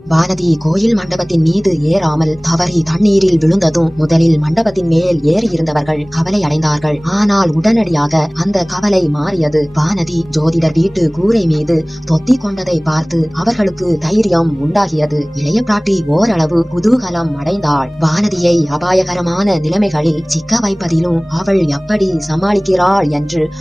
வானதி கோயில் மண்டபத்தின் மீது ஏறாமல் தவறி தண்ணீரில் விழுந்ததும் முதலில் மண்டபத்தின் மேல் ஏறி இருந்தவர்கள் கவலை அடைந்தார்கள். ஆனால் உடனடியாக அந்த கவலை மாறியது. வானதி ஜோதிடர் வீட்டு கூரை மீது தொத்தி கொண்டதை பார்த்து அவர்களுக்கு தைரியம் உண்டாகியது. இளைய பிராட்டி ஓரளவு குதூகலம் அடைந்தாள். வானதியை அபாயகரமான நிலைமைகளில் சிக்க வைப்பதிலும் அவள் எப்படி சமாளிக்கிறாள் என்று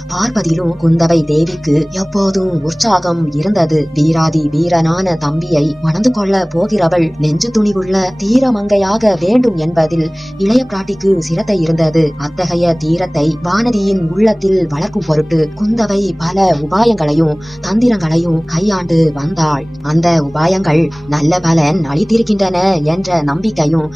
பார்ப்பதிலும் குந்தவை தேவிக்கு எப்போதும் உற்சாகம் இருந்தது. வீராதி வீரனான தம்பியை மணந்து கொள்ள போகிறவள் நெஞ்சு துணிவுள்ள தீரமங்கையாக வேண்டும் என்பதில் இளைய பிராட்டிக்கு சிரத்தை இருந்தது. அத்தகைய தீரத்தை வானதியின் உள்ளத்தில் வளர்க்கும் பொருட்டு குந்தவை பல உபாயங்களையும் தந்திரங்களையும் கையாண்டு வந்தாள். அந்த உபாயங்கள் நல்ல பலன் அளித்திருக்கின்றன என்ற நம்பிக்கையும்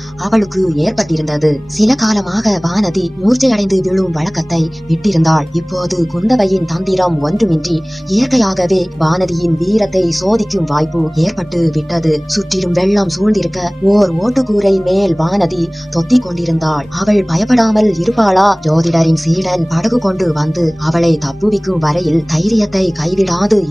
அவளுக்கு ஏற்பட்டிருந்தது. சில காலமாக வானதி மூர்ச்சையடைந்து விழும் வழக்கத்தை விட்டிருந்தாள். இப்போது குந்தவையின் தந்திரம் ஒன்றுமின்றி இயற்கையாகவே வானதியின் வீரத்தை சோதிக்கும் வாய்ப்பு ஏற்பட்டு விட்டது. சுற்றிலும் வெள்ளம் சூழ்ந்திருக்க ஓர் ஓட்டுக்கூரை மேல் வானதி தொத்திக் கொண்டிருந்தாள். அவள் பயப்படாமல் இருப்பாளா? ஜோதிடரின் சீடன் படகு கொண்டு வந்து அவளை தப்புவிக்கும் வரையில் தைரியத்தை கைவிடாது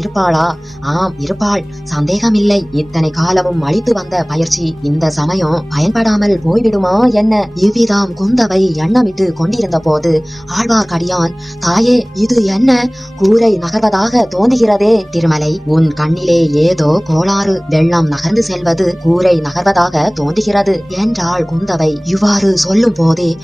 இருப்பாளா? ஆம் இருப்பாள். சந்தேகமில்லை. இத்தனை காலமும் அளித்து வந்த பயிற்சி இந்த சமயம் பயன்படாமல் போய்விடுமா என்ன? இவ்விதம் குந்தவை எண்ணமிட்டு கொண்டிருந்த போது ஆழ்வார்க்கடியான் தாயே இது என்ன? கூரை நகர்வதாக தோன்றுகிறதே திருமலை. உன் கண்ணிலே ஏதோ கோளாறு. வெள்ளம் நகர்ந்து செல்வது கூரை நகர்வதாக தோன்றுகிறது என்றாள் குந்தவை. இவ்வாறு சொல்லும் போதே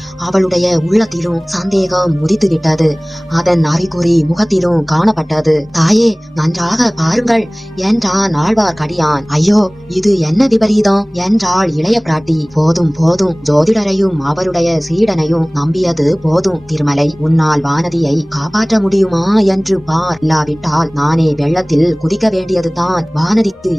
அவளுடைய உள்ளத்திலும் சந்தேகம் உதித்துவிட்டது. அதன் அறிகுறி முகத்திலும் காணப்பட்டது. தாயே நன்றாக பாருங்கள் என்றான் ஆழ்வார்க்கடியான். ஐயோ இது என்ன விபரீதம் என்றாள் இளைய பிராட்டி. போதும் போதும் ஜோதிடரையும் அவருடைய சீடனையும் நம்பியது போதும். திருமலை உன்னால் வானதியை காப்பாற்ற முடியுமா என்று பார். இல்லாவிட்டால் நானே வெள்ளத்தில் குதிக்க வேண்டியதுதான். வானதிக்கு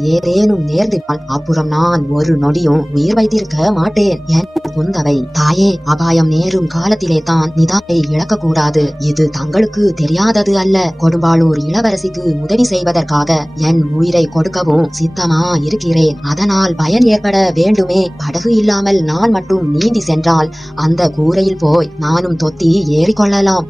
ஏதேனும் நேர்ந்திருந்தால் அப்புறம் நான் ஒரு நொடியும் உயிர் வைத்திருக்க மாட்டேன். என் குந்தவை தாயே அபாயம் நேரும் காலத்திலே தான் நிதானை இழக்கக்கூடாது. இது தங்களுக்கு தெரியாதது அல்ல. கொடும்பாளூர் இளவரசிக்கு உதவி செய்வதற்காக என் உயிரை கொடுக்கவும் சித்தமா இருக்கிறேன் அதனால் பயன் ஏற்பட வேண்டுமே. படகு இல்லாமல் நான் மட்டும் நீந்தி சென்றால் அந்த கூரையில் போய் நானும் தொத்தி ஏறிக்கொள்ளலாம்.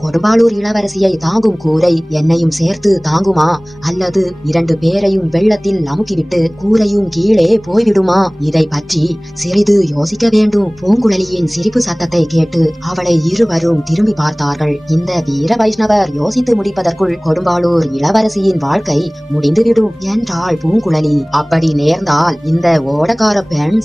கொடும்பாளூர் இளவரசியை தாங்கும் கூரை என்னையும் சேர்த்து தாங்குமா? அல்லது இரண்டு பேரையும் வெள்ளத்தில் அமுக்கிவிட்டு கூரையும் கீழே கீழே போய்விடுமா? இதை பற்றி சிறிது யோசிக்க வேண்டும். பூங்குழலியின் சிரிப்பு சத்தத்தை கேட்டு அவளை இருவரும் திரும்பி பார்த்தார்கள். இந்த வீர வைஷ்ணவர் யோசித்து முடிப்பதற்குள் கொடும்பாளூர் இளவரசியின் வாழ்க்கை முடிந்துவிடும் என்றாள் பூங்குழலி. அப்படி நேர்ந்தால் இந்த ஓடக்கார பெண்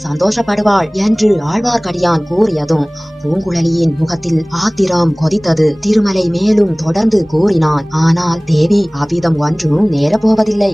சந்தோஷப்படுவாள் என்று ஆழ்வார்க்கடியான் கூறியதும் பூங்குழலியின் முகத்தில் ஆத்திரம் கொதித்தது. திருமலை மேலும் தொடர்ந்து கூறினான் ஆனால் தேவி அவ்விதம் ஒன்றும் நேரப்போவதில்லை.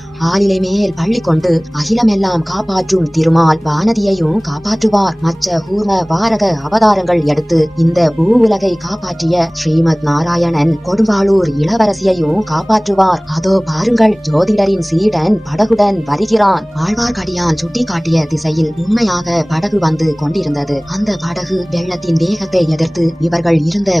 ஆளிலை மேல் பள்ளி கொண்டு அகிலமெல்லாம் காப்பாற்றும் திருமால் வானதியையும் காப்பாற்றுவார். மற்ற கூர்ம வாரக அவதாரங்கள் எடுத்து இந்த பூ உலகை காப்பாற்றிய ஸ்ரீமத் நாராயணன் கொடும்பாளூர் இளவரசியையும் காப்பாற்றுவார். அதோ பாருங்கள் ஜோதிடரின் சீடன் படகுடன் வருகிறான். ஆழ்வார்க்கடியான் சுட்டிக்காட்டிய திசையில் உண்மையாக படகு வந்து கொண்டிருந்தது. அந்த படகு வெள்ளத்தின் வேகத்தை எதிர்த்து இவர்கள் இருந்த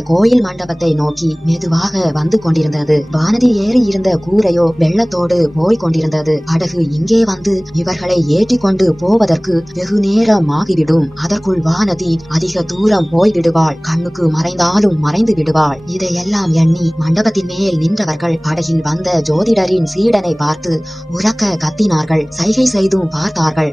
கோயில் மண்டபத்தை நோக்கி மெதுவாக வந்து கொண்டிருந்தது. வானதி ஏறி இருந்த கூரையோ வெள்ளத்தோடு போய் கொண்டிருந்தது. படகு இங்கே வந்து இவர்களை அவனை ஏற்றி கொண்டு போவதற்கு வெகு நேரம் ஆகிவிடும் அதற்குள் வானதி அதிக தூரம் போய் விடுவாள் கண்ணுக்கு மறைந்தாலும் மறைந்து விடுவாள். இதையெல்லாம் எண்ணி மண்டபத்தின் மேல் நின்றவர்கள் படகில் வந்த ஜோதிடரின் சீடனை பார்த்து உறக்க கத்தினார்கள். சைகை செய்தும் பார்த்தார்கள்.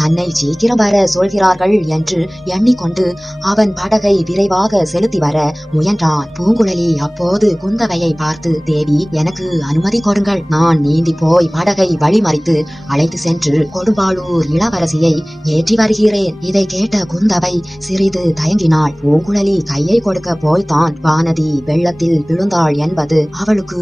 தன்னை சீக்கிரம் வர சொல்கிறார்கள் என்று எண்ணிக்கொண்டு அவன் படகை விரைவாக செலுத்தி வர முயன்றான். பூங்குழலி அப்போது குந்தவையை பார்த்து தேவி எனக்கு அனுமதி கொடுங்கள். நான் நீந்தி போய் படகை வழிமறித்து அழைத்து சென்று கொடும்பாளூர் இளவரசியை ஏற்றி வருகிறேன். இதை கேட்ட குந்தவை சிறிது தயங்கினாள். பூங்குழலி கையை கொடுக்க போய்தான் வானதி வெள்ளத்தில் விழுந்தாள் என்பது அவளுக்கு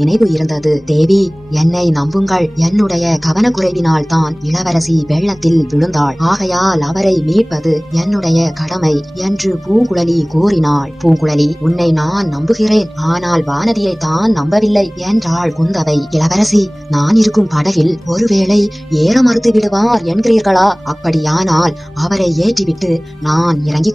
நினைவு இருந்தது. தேவி என்னை நம்புங்கள். என்னுடைய கவனக்குறைவினால் தான் இளவரசி வெள்ளத்தில் விழுந்தாள். ஆகையால் அவரை மீட்பது என்னுடைய கடமை என்று பூங்குழலி கூறினாள். பூங்குழலி உன்னை நான் நம்புகிறேன். ஆனால் வானதியை தான் நம்பவில்லை என்றாள் குந்தவை. இளவரசி நான் இருக்கும் படகில் ஒருவேளை ஏற மறுத்து விடுவார் என்கிறீர்களா? அப்படியானால் அவரை ஏற்றிவிட்டு நான் இறங்கிக்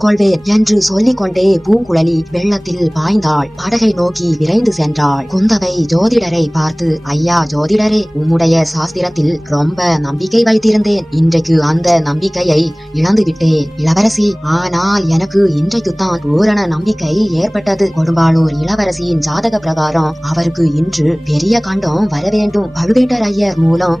கொள்வேன் என்று சொல்லிக் கொண்டே பூங்குழலி வெள்ளத்தில் பாய்ந்தாள். படகை நோக்கி விரைந்து சென்றாள். குந்தவை ஜோதிடரை பார்த்து ஐயா ஜோதிடரே உம்முடைய சாஸ்திரத்தில் ரொம்ப நம்பிக்கை வைத்திருந்தேன். இன்றைக்கு அந்த நம்பிக்கையை இழந்து விட்டேன் இளவரசி ஆனால் எனக்கு இன்றைக்குத்தான் பூரண நம்பிக்கை ஏற்பட்டது. கொடும்பாளூர் இளவரசியின் ஜாதக பிரகாரம் அவருக்கு இன்று பெரிய கண்டம் வர வேண்டும் பழுவேட்டரையர் மூலம்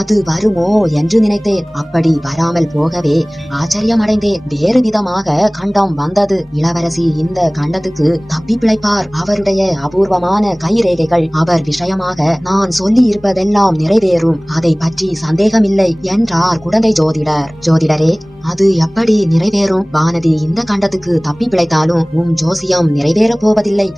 அது வருமோ என்று நினைத்தேன். அப்படி வராமல் போகவே ஆச்சரியமடைந்தேன். வேறு விதமாக கண்டம் வந்தது. இளவரசி இந்த கண்டத்துக்கு தப்பி பிழைப்பார். அவருடைய அபூர்வமான கைரேகைகள் அவர் விஷயமாக நான் சொல்லி இருப்பதெல்லாம் நிறைவேறும். அதை பற்றி சந்தேகமில்லை என்றார் குழந்தை ஜோதிடர். ஜோதிடரே அது எப்படி நிறைவேறும்? வானதி இந்த கண்டத்துக்கு தப்பி பிழைத்தாலும் உம் ஜோசியம் நிறைவேறப் போவதில்லை.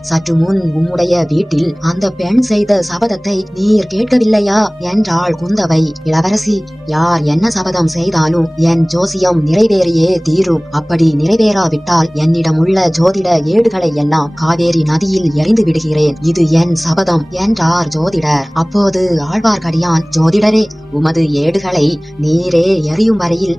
சற்று முன் உம்முடைய வீட்டில் அந்த பெண் செய்த சபதத்தை நீர் கேட்கவில்லையா? என்றாள் குந்தவை. இளவரசி யார் என்ன சபதம் செய்தாலும் என் ஜோசியம் நிறைவேறியே தீரும். அப்படி நிறைவேறாவிட்டால் என்னிடம் உள்ள ஜோதிட ஏடுகளை எல்லாம் காவேரி நதியில் எறிந்து விடுகிறேன். இது என் சபதம் என்றார் ஜோதிடர். அப்போது ஆழ்வார்க்கடியான் ஜோதிடரே உமது ஏடுகளை நீரே எறியும் வரையில்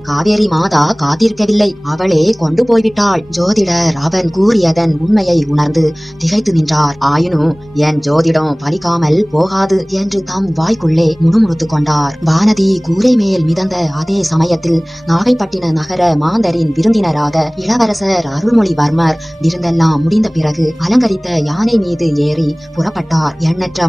காவேரி மாதா காத்திருக்கவில்லை. அவளே கொண்டு போய்விட்டாள். ஜோதிடர் அவன் கூறியதன் உண்மையை உணர்ந்து திகைத்து நின்றார். ஆயினும் என் ஜோதிடம் பலிக்காமல் போகாது என்று தம் வாய்க்குள்ளே முணுமுணுத்துக் கொண்டார். வானதி கூரை மேல் மிதந்த அதே சமயத்தில் நாகைப்பட்டின நகர மாந்தரின் விருந்தினராக இளவரசர் அருள்மொழிவர்மர் விருந்தெல்லாம் முடிந்த பிறகு அலங்கரித்த யானை மீது ஏறி புறப்பட்டார். எண்ணற்ற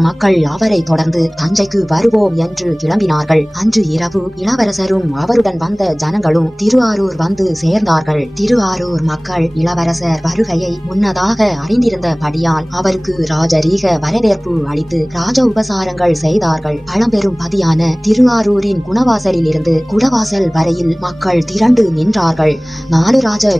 மக்கள் அவரை தொடர்ந்து தஞ்சைக்கு வருவோம் என்று கிளம்பினார்கள். அன்று இரவு இளவரசரும் அவருடன் வந்த ஜனங்களும் திருவாரூர் வந்து சேர்ந்தார்கள். திருவாரூர் மக்கள் இளவரசர் வருகையை முன்னதாக அறிந்திருந்தபடியால் அவருக்கு ராஜரீக வரவேற்பு அளித்து ராஜ உபசாரங்கள் செய்தார்கள். பழம்பெரும் பதியான திருவாரூரின் குணவாசலில் இருந்து குடவாசல் வரையில் மக்கள் திரண்டு நின்றார்கள். நாலு ராஜ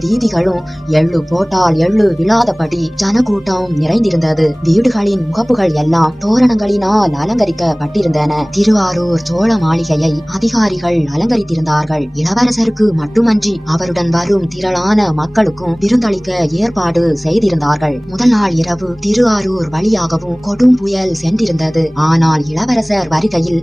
வீதிகளும் எள்ளு போட்டால் எள்ளு விழாதபடி ஜனக்கூட்டம் நிறைந்திருந்தது. வீடுகளின் முகப்புகள் எல்லாம் தோரணங்களினால் அலங்கரிக்கப்பட்டிருந்தன. திருவாரூர் சோழ மாளிகையை அதிகாரிகள் அலங்கரித்திருந்தார்கள். இளவரசருக்கு மட்டுமன்றி அவருடன் வரும் திரளான மக்களுக்கும் விருந்தளிக்க ஏற்பாடு செய்திருந்தார்கள். முதல் நாள் இரவு திருவாரூர் வழியாகவும் கொடும் புயல் சென்றிருந்தது. ஆனால் இளவரசர் வருகையில்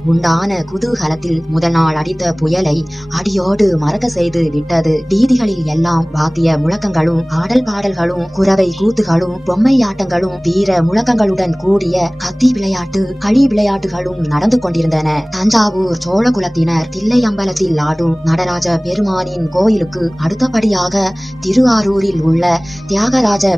உண்டான குதூகலத்தில் முதல் நாள் அடித்த புயலை அடியோடு மறக்க செய்து விட்டது. வீதிகளில் எல்லாம் வாத்திய முழக்கங்களும் ஆடல் பாடல்களும் குரவை கூத்துகளும் பொம்மையாட்டங்களும் வீர முழக்கங்களுடன் கூடிய கத்தி விளையாட்டு களி விளையாட்டுகளும் நடந்து கொண்டிருந்தன. தஞ்சாவூர் சோழ சோழகுலத்தினர் தில்லையம்பலத்தில் ஆடும் நடராஜ பெருமானின் கோயிலுக்கு அடுத்தபடியாக திருவாரூரில் உள்ள தியாகராஜ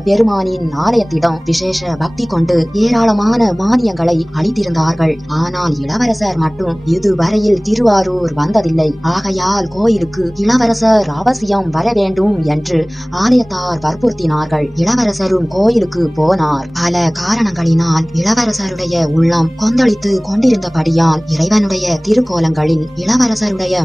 பெருமானின் ஆலயத்திடம் விசேஷ பக்தி கொண்டு ஏராளமான மானியங்களை அளித்திருந்தார்கள். ஆனால் இளவரசர் மட்டும் இதுவரையில் திருவாரூர் வந்ததில்லை. ஆகையால் கோயிலுக்கு இளவரசர் அவசியம் வர வேண்டும் என்று ஆலயத்தார் வற்புறுத்தினார்கள். இளவரசரும் கோயிலுக்கு போனார். பல காரணங்களினால் இளவரசருடைய உள்ளம் கொந்தளித்து கொண்டிருந்தபடியால் இறைவனுடைய திரு திருக்கோலங்களில் இளவரசருடைய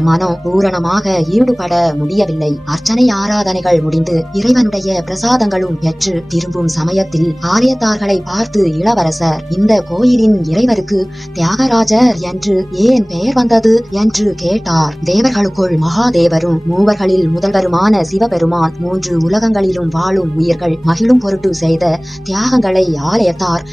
மனம் பூரணமாக ஈடுபட முடியவில்லை. அர்ச்சனை ஆராதனைகள் முடிந்து இறைவனுடைய பிரசாதங்களும் பெற்று திரும்பும் சமயத்தில் ஆலயத்தார்களை பார்த்து இளவரசர் இந்த கோயிலின் இறைவருக்கு தியாகராஜர் என்று ஏன் பெயர் வந்தது? என்று கேட்டார். தேவர்களுக்குள் மகாதேவரும் மூவர்களில் முதல்வருமான சிவபெருமான் மூன்று உலகங்களிலும் வாழும் உயிர்கள் மகிழும் பொருட்டு செய்த தியாகங்களை ஆலயத்தார்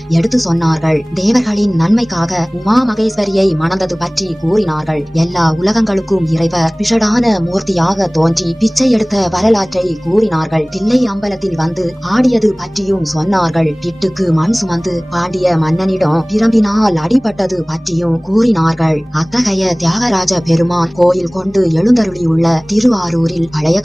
எடுத்து சொன்னார்கள். தேவர்களின் நன்மைக்காக உமா மகேஸ்வரியை மணந்தது பற்றி கூறினார்கள். எல்லா உலகங்களுக்கும் இறைவர் பிஷடான மூர்த்தியாக தோன்றி பிச்சை எடுத்த வரலாற்றை கூறினார்கள். தில்லை அம்பலத்தில் வந்து ஆடியது பற்றியும் சொன்னார்கள். பிட்டுக்கு மண் சுமந்து பாண்டிய மன்னனிடம் பிரம்பினால் அடிபட்டது பற்றியும் கூறினார்கள். அத்தகைய தியாகராஜ பெருமான் கோயில் கொண்டு எழுந்தருளியுள்ள திருவாரூரில் பழைய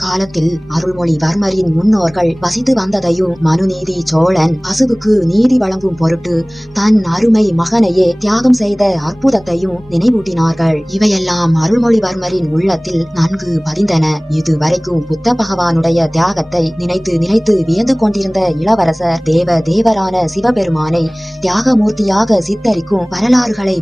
காலத்தில் அருள்மொழிவர்மரின் முன்னோர்கள் வசித்து வந்ததையும் மனுநீதி சோழன் பசுவுக்கு நீதி வழங்கும் பொருட்டு தன் அருமை மகனையே தியாகம் செய்த அற்புதத்தையும் நினைவூட்டினார்கள். இவையெல்லாம் அருள்மொழிவர்மரின் உள்ளத்தில் நன்கு பதிந்தன. இதுவரைக்கும் புத்த பகவானுடைய தியாகத்தை நினைத்து நினைத்து வியந்து கொண்டிருந்த இளவரசர் தேவ தேவரான சிவபெருமானை தியாகமூர்த்தியாக சித்தரிக்கும் வரலாறுகளை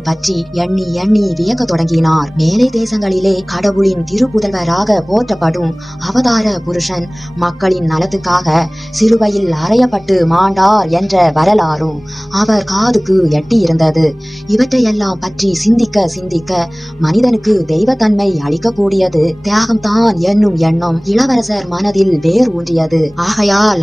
பற்றி எண்ணி எண்ணி வியக்க தொடங்கினார். மேலை தேசங்களிலே கடவுளின் திருப்புதல்வராக போற்றப்படும் அவதார புருஷன் மக்களின் நலத்துக்காக சிலுவையில் அறையப்பட்டு மாண்டார் என்ற வரலாறும் அவர் காதுக்கு எட்டியிருந்தது. இவற்றையெல்லாம் பற்றி சிந்திக்க சிந்திக்க மனிதனுக்கு தெய்வத்தன்மை அளிக்கக்கூடியது. தியாகம்தான் என்னும் எண்ணம் இளவரசர் மனதில் வேர் ஊன்றியது. ஆகையால்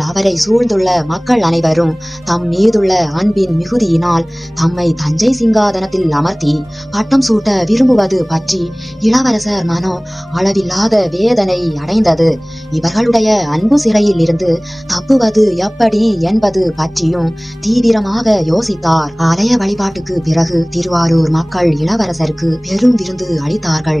அவரை சூழ்ந்துள்ள மக்கள் அனைவரும் தம் மீதுள்ள அன்பின் மிகுதியினால் தம்மை தஞ்சை சிங்காதனத்தில் அமர்த்தி பட்டம் சூட்ட விரும்புவது பற்றி இளவரசர் மனம் அளவில்லாத வேதனை அடைந்தது. இவர்களுடைய அன்பு சிறையில் இருந்து தப்புவது எப்படி என்பது பற்றியும் தீவிரமாக யோசித்தார். ஆலய வழிபாட்டுக்கு பிறகு திருவாரூர் மக்கள் இளவரசருக்கு பெரும் விருந்து அளித்தார்கள்.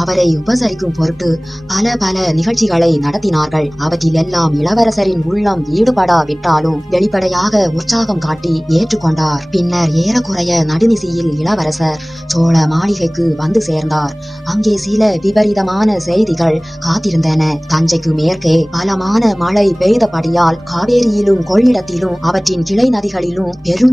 அவரை உபசரிக்கும் பொருட்டு பல பல நிகழ்ச்சிகளை நடத்தினார்கள். அவற்றிலெல்லாம் இளவரசரின் உள்ளம் ஈடுபடாவிட்டாலும் வெளிப்படையாக உற்சாகம் காட்டி ஏற்றுக்கொண்டார். பின்னர் ஏறக்குறைய நடுநிசியில் இளவரசர் சோழ மாளிகைக்கு வந்து சேர்ந்தார். அங்கே சில விபரீதமான செய்திகள் காத்திருந்தன. தஞ்சைக்கு மேற்கே பலமான மழை பெய்தபடியால் காவேரியிலும் கொள்ளிடத்திலும் அவற்றின் கிளை நதிகளிலும் பெரும்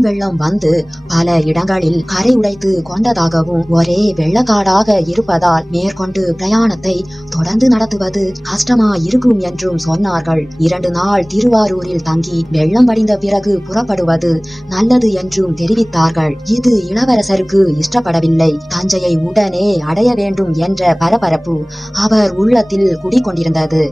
வெள்ளம் வந்து பல இடங்களில் கரை உடைத்து கொண்டதாகவும் ஒரே வெள்ள காடாக இருப்பதால் மேற்கொண்டு பிரயாணத்தை தொடர்ந்து நடத்துவது கஷ்டமா இருக்கும் என்றும் சொன்னார்கள். இரண்டு நாள் திருவாரூரில் தங்கி வெள்ளம் வடிந்த பிறகு புறப்படுவது நல்லது என்றும் தெரிவித்தார்கள். இது இளவரசருக்கு இஷ்டப்படவில்லை. தஞ்சையை உடனே அடைய வேண்டும் என்ற பரபரப்பு அவர் உள்ளத்தில் குடிக்கொண்டிருந்தது.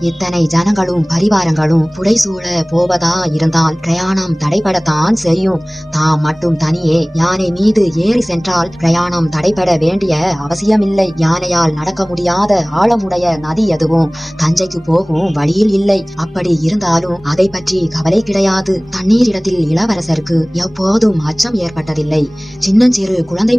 இத்தனை ஜனங்களும் பரிவாரங்களும் புடைசூழ போவதா இருந்தால் பிரயாணம் தடைபடத்தான் செய்யும். தாம் மட்டும் தனியே யானை மீது ஏறி சென்றால் பிரயாணம் தடைபட வேண்டிய அவசியமில்லை. யானையால் நடக்க முடியாத ஆழமுடைய நதி எதுவும் தஞ்சைக்கு போகும் வழியில் இல்லை. அப்படி இருந்தாலும் அதை பற்றி கவலை கிடையாது. தண்ணீர் இடத்தில் இளவரசருக்கு எப்போதும் அச்சம் ஏற்பட்டதில்லை. சின்னஞ்சிறு குழந்தை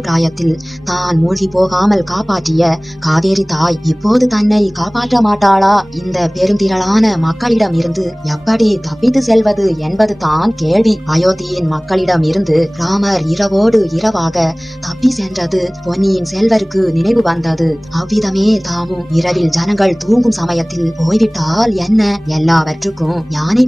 பிராயத்தில் தான் மூழ்கி போகாமல் காப்பாற்றிய காவேரி தாய் இப்போது தன்னை காப்பாற்ற மாட்டாளா? இந்த பெருந்திரளான மக்களிடம் இருந்து எப்படி தப்பித்து செல்வது என்பது தான் கேள்வி. அயோத்தியின் மக்களிடம் இருந்து ராமர் இரவோடு இரவாக தப்பி சென்றது பொன்னியின் செல்வர் அவருக்கு நினைவு வந்தது. அவ்விதமே தாமும் இரவில் ஜனங்கள் தூங்கும் சமயத்தில் போய்விட்டால் என்ன? எல்லாவற்றுக்கும் யானை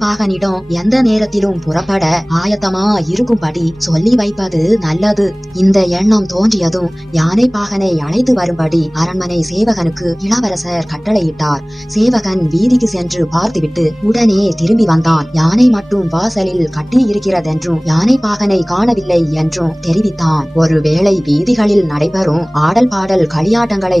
பாகனிடம் எந்த நேரத்திலும் புறப்பட ஆயத்தமா இருக்கும்படி சொல்லி வைப்பது நல்லது. இந்த எண்ணம் தோன்றியதும் யானை பாகனை அழைத்து வரும்படி அரண்மனை சேவகனுக்கு இளவரசர் கட்டளையிட்டார். சேவகன் வீதிக்கு சென்று பார்த்துவிட்டு உடனே திரும்பி வந்தான். யானை மட்டும் வாசலில் கட்டி இருக்கிறதென்றும் யானை பாகனை காணவில்லை என்றும் தெரிவித்தான். ஒருவேளை வீதிகளில் நடைபெறும் ஆடல் பாடல் களியாட்டங்களை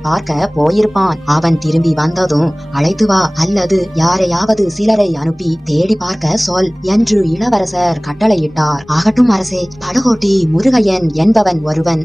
பார்க்க போயிருப்பான். அவன் திரும்பி வந்ததும் அழைத்து வா அல்லது யாரையாவது சிலரை அனுப்பி தேடி பார்க்க சொல் என்று இளவரசர் கட்டளையிட்டார். ஆகட்டும் அரசே படகோட்டி முருகையன் என்பவன் ஒருவன்.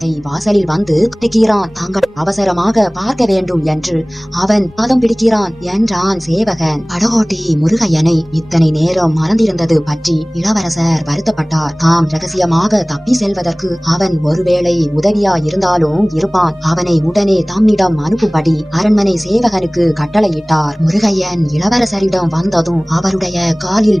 வாசலில் வந்து கட்டுகிறான் தாங்கள் அவசரமாக பார்க்க வேண்டும் என்று அவன் பாதம் பிடிக்கிறான் என்றான் சேவகன். படகோட்டி முருகையனை இத்தனை நேரம் மறந்திருந்தது பற்றி இளவரசர் வருத்தப்பட்டார். தாம் ரகசியமாக தப்பி செல்வதற்கு அவன் ஒருவேளை உதவியா இருந்தாலும் இருப்பான் இருப்பான் அவனை உடனே தம்மிடம் அனுப்பும்படி அரண்மனை சேவகனுக்கு கட்டளையிட்டார். முருகையன் இளவரசரிடம் வந்ததும் அவருடைய காலில்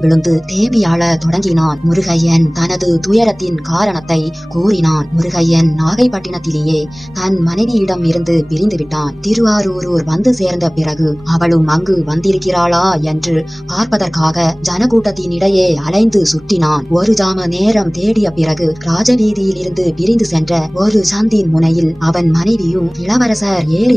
விழுந்து தேம்பியாள தொடங்கினான். முருகையன் தனது துயரத்தின் காரணத்தை கூறினான். முருகையன் நாகைப்பட்டினத்திலேயே தன் மனைவியிடம் இருந்து பிரிந்து விட்டான். திருவாரூரூர் வந்து சேர்ந்த பிறகு அவளும் அங்கு வந்திருக்கிறாளா என்று பார்ப்பதற்காக ஜனக்கூட்டத்தினிடையே அலைந்து சுற்றினான். ஒரு ஜாம நேரம் தேடிய பிறகு ராஜவீதியில் இருந்து பிரிந்து சென்ற ஒரு சந்தின் முனையில் அவன் மனைவியும் இளவரசர் ஏறி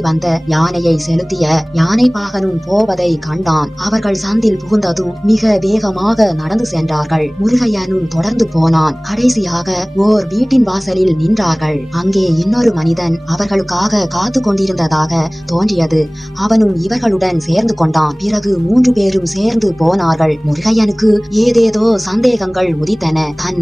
வந்த யானையை செலுத்திய யானை பாகனும் போவதை கண்டான். அவர்கள் சந்தில் புகுந்ததும் மிக வேகமாக நடந்து சென்றார்கள். முருகையனும் தொடர்ந்து போனான். கடைசியாக ஓர் வீட்டின் வாசலில் நின்றார்கள். அங்கே இன்னொரு மனிதன் அவர்களுக்காக காத்து கொண்டிருந்ததாக தோன்றியது. அவனும் இவர்களுடன் சேர்ந்து கொண்டான். பிறகு மூன்று பேரும் சேர்ந்து போனார்கள். முருகையனுக்கு ஏதேதோ சந்தேகங்கள் உதித்தன. தன்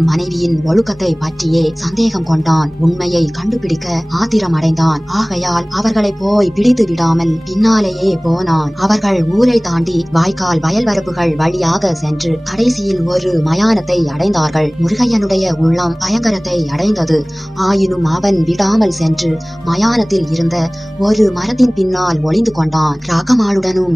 மனைவியின் ஒழுக்கத்தை பற்றியே சந்தேகம் கொண்டான். உண்மையை கண்டுபிடிக்க ஆத்திரம் அடைந்தான் ஆகையால் அவர்களை போய் பிடித்து விடாமல் பின்னாலேயே போனான். அவர்கள் ஊரை தாண்டி வாய்க்கால் வயல்வரப்புகள் வழியாக சென்று கடைசியில் ஒரு மயானத்தை அடைந்தார்கள். முருகையனுடைய உள்ளம் பயங்கரத்தை அடைந்தது. ஆயினும் அவன் விடாமல் சென்று மயானத்தில் இருந்த ஒரு மரத்தின் பின்னால் ஒளிந்து கொண்டான். ராகமாளுடனும்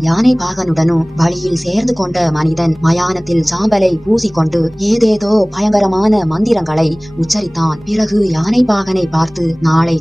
யானை பாகனுடனும் வழியில் சேர்ந்து கொண்ட மனிதன் மயானத்தில் சாம்பலை பூசிக்கொண்டு ஏதேதோ பயங்கரமான மந்திரங்களை உச்சரித்தான். பிறகு யானை பாகனை பார்த்து நாளை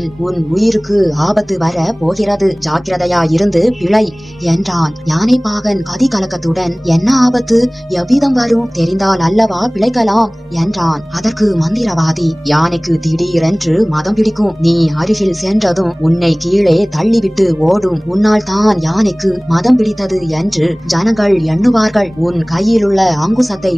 காலையில் உன் உயிருக்கு ஆபத்து வர போகிறது. ஜாக்கிரதையா இருந்து பிழை என்றான். யானை பாகன் கதி கலக்கத்துடன் என்ன ஆபத்து? எவ்விதம் வரும்? தெரிந்தால் அல்லவா பிழைக்கலாம்? என்றான். அதற்கு மந்திரவாதி யானைக்கு திடீரென்று மதம் பிடிக்கும். நீ அருகில் சென்றதும் உன்னை கீழே தள்ளிவிட்டு ஓடும். உன்னால் தான் யானைக்கு மதம் பிடித்தது என்று ஜனங்கள் எண்ணுவார்கள். உன் கையிலுள்ள அங்குசத்தை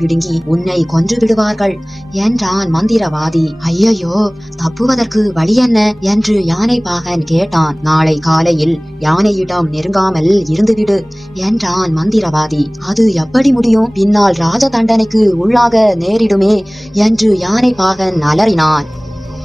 பிடுங்கி உன்னை கொன்று விடுவார்கள் என்றான் மந்திரவாதி. ஐயையோ தப்புவதற்கு வழி என்ன? என்று யானை பாகன் கேட்டான். நாளை காலையில் யானையிடம் நெருங்காமல் இருந்துவிடு என்றான் மந்திரவாதி. அது எப்படி முடியும்? பின்னால் ராஜ தண்டனைக்கு உள்ளாக நேரிடுமே என்று யானை பாகன் அலறினான்.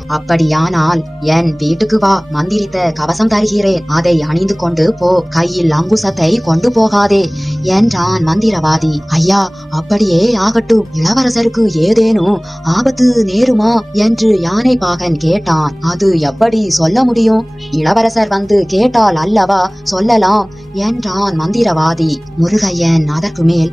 அப்படியானால் என் வீட்டுக்கு வா. மந்திரித்த கவசம் தருகிறேன். அதை அணிந்து கொண்டு போ. கையில் அங்குசத்தை கொண்டு போகாதே என்றான் மந்திரவாதி. ஐயா அப்படியே ஆகட்டும். இளவரசருக்கு ஏதேனும் ஆபத்து நேருமா? என்று யானை பாகன் கேட்டான். அது எப்படி சொல்ல முடியும்? இளவரசர் வந்து கேட்டால் அல்லவா சொல்லலாம்? என்றான் மந்திரவாதி. முருகையன் அதற்கு மேல்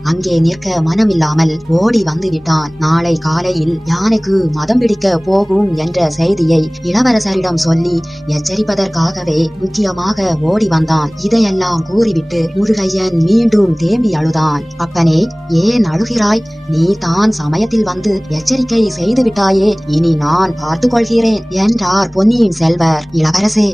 அங்கே நிற்க மனமில்லாமல் ஓடி வந்து விட்டான். நாளை காலையில் யானைக்கு மதம் பிடிக்க போகும் என்ற செய்தியை இளவரசரிடம் சொல்லி எச்சரிப்பதற்காகவே முக்கியமாக ஓடி வந்தான். இதையெல்லாம் கூறிவிட்டு முருகையன் மீண்டும் தேவி அழுதான் அப்பனே ஏன் அழுகிறாய்? நீ தான் சமயத்தில் வந்து எச்சரிக்கை செய்து விட்டாயே இனி நான் பார்த்துக் கொள்கிறேன் என்றார் பொன்னியின் செல்வர். இளவரசே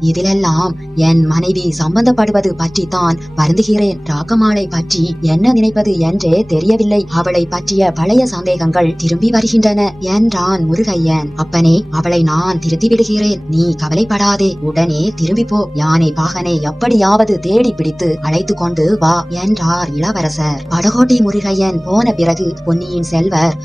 இதிலெல்லாம் என் மனைவி சம்பந்தப்படுவது பற்றித்தான் வருந்துகிறேன். ராக்கமாளை பற்றி என்ன நினைப்பது என்றே தெரியவில்லை. அவளை பற்றிய பழைய சந்தேகங்கள் திரும்பி வருகின்றன என்றான் முருகையன். அப்பனே அவளை நான் திருத்தி விடுகிறேன் நீ கவலைப்படாதே உடனே திரும்பி போ யானை பாகனை எப்படியாவது தேடி பிடித்து அழைத்து கொண்டு வா என்றார் இளவரசர். படகோட்டை முருகையன் போன பிறகு பொன்னியின் செல்வர்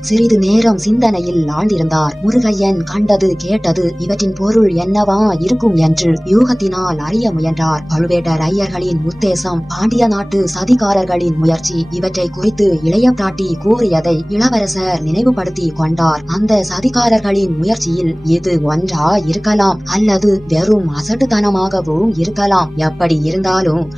சிறிது நேரம் சிந்தனையில் ஆழ்ந்திருந்தார். முருகையன் கண்டது கேட்டது இவற்றின் பொருள் என்னவா இருக்கும் என்று யூகத்தினால் அறிய முயன்றார். பழுவேட்டர் ஐயர்களின் உத்தேசம் பாண்டிய நாட்டு சதிகாரர்களின் முயற்சி இவற்றை குறித்து இளைய பிராட்டி கூறியதை இளவரசர் நினைவுபடுத்தி கொண்டார். அந்த சதிகாரர்களின் முயற்சியில் இது ஒன்றா இருக்கலாம் அல்லது வெறும் அசட்டுத்தனமாகவும் இருக்கலாம். எப்படி இருந்தாலும்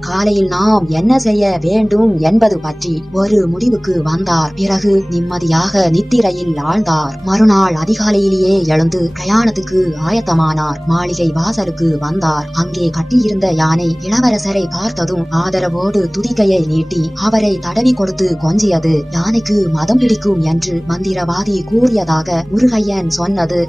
காலையில் நாம் என்ன செய்ய வேண்டும் என்பது பற்றி ஒரு முடிவுக்கு வந்தார். பிறகு நிம்மதியாக நித்திரையில் ஆழ்ந்தார். மறுநாள் அதிகாலையிலேயே எழுந்து பிரயாணத்துக்கு ஆயத்தமானார். மாளிகை வாசலுக்கு வந்தார். அங்கே கட்டியிருந்த யானை இளவரசரை பார்த்ததும் ஆதரவோடு துதிக்கையை நீட்டி அவரை தடவி கொடுத்து கொஞ்சியது. யானைக்கு மதம் பிடிக்கும் என்று மந்திரவாதி கூறியதாக முருகையன் சொன்னது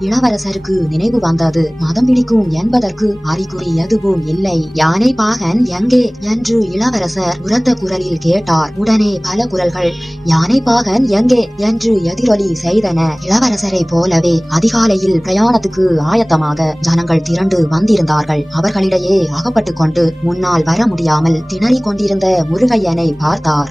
இளவரசருக்கு நினைவு வந்தது. மதம் பிடிக்கும் என்பதற்கு அறிகுறி எதுவும் இல்லை. யானை பாகன் எங்கே? என்று இளவரசர் உரத்த குரலில் கேட்டார். உடனே பல குரல்கள் யானை பாகன் எங்கே என்று எதிரொலி செய்தன இளவரசரை போலவே அதிகாலையில் பிரயாணத்துக்கு ஆயத்தமாக ஜனங்கள் திரண்டு வந்திருந்தார்கள். அவர்களிடையே அகப்பட்டு கொண்டு முன்னால் வர முடியாமல் திணறிக் கொண்டிருந்த முருகையனை பார்த்தார்.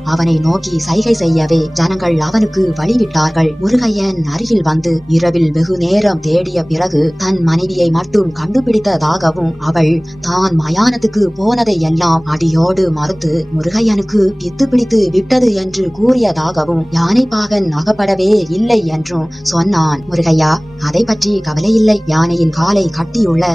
அவனை நோக்கி சைகை செய்யவே ஜனங்கள் அவனுக்கு வழிவிட்டார்கள். முருகையன் அருகில் வந்து இரவில் வெகு நேரம் தேடிய பிறகு தன் மனைவியை மட்டும் கண்டுபிடித்ததாகவும் அவள் தான் மயானத்துக்கு போனதை எல்லாம் அடியோடு மறுத்து முருகையனுக்கு பித்து பிடித்து விட்டது என்று கூறியதாகவும் யானை பாகன் அகப்படவே இல்லை என்றும் சொன்னான் முருகையா. அதை பற்றி கவலை இல்லை. யானையின் காலை கட்டியுள்ள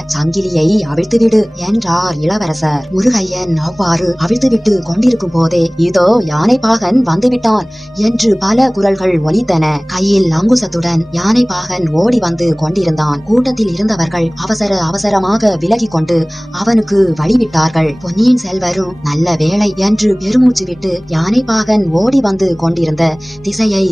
சங்கிலியை அவிழ்த்துவிடு என்றார் இளவரசர். முருகையன் அவ்வாறு அவிழ்த்துவிட்டு கொண்டிருக்கும் போதே இதோ யானை பாகன் வந்துவிட்டான் என்று பல குரல்கள் ஒலித்தன. கையில் அங்குசத்துடன் யானை பாகன் ஓடி வந்து கொண்டிருந்தான். கூட்டத்தில் இருந்தவர்கள் அவசர அவசரமாக விலகிக் கொண்டு அவனுக்கு வழிவிட்டார்கள். பொன்னியின் செல்வரும் நல்ல வேளை என்று பெருமூச்சு விட்டு யானை ஓடி வந்து கொண்டிருந்த திசையை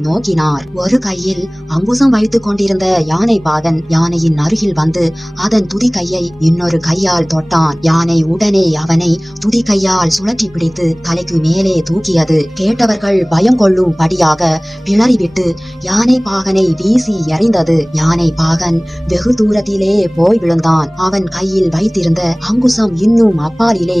நோக்கினார். ஒரு கையில் அங்குசம் வைத்துக் கொண்டிருந்த யானை பாகன் யானையின் அருகில் வந்து அதன் துதி கையை இன்னொரு கையால் தொட்டான். யானை உடனே அவனை துதி கையால் சுழற்றி பிடித்து தலைக்கு மேலே தூக்கியது. கேட்டவர்கள் பயம் கொள்ளும் படியாக பிளறிவிட்டு யானை பாகனை வீசி எறிந்தது. யானை பாகன் வெகு தூரத்திலே போய் விழுந்தான். அவன் கையில் வைத்திருந்த அங்குசம் இன்னும் அப்பாலிலே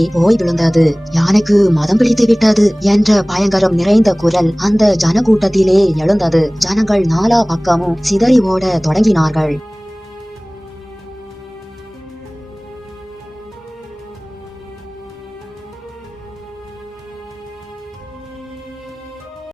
போய் விழுந்தது. யானைக்கு மதம் பிடித்து விட்டது என்ற பயங்கரம் நிறைந்த குரல் அந்த ஜனக்கூட்டத்திலே எழுந்தது. ஜனங்கள் நாலா பக்கமும் சிதறி ஓட தொடங்கினார்கள்.